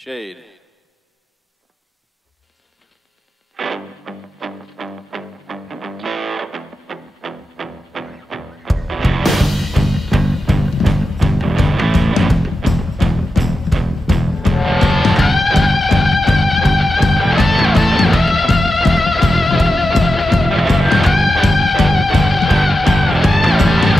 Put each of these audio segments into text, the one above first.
Shade.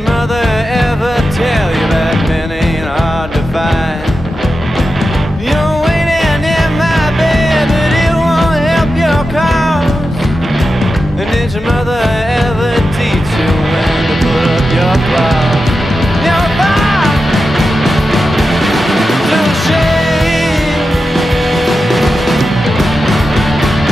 mother ever tell you?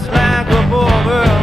just like a poor girl.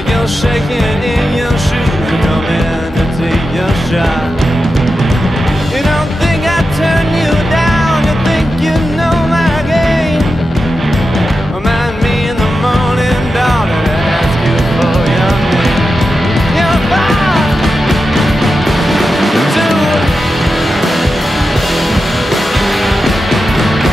But you're shaking in your shoes, you're coming to take your shot.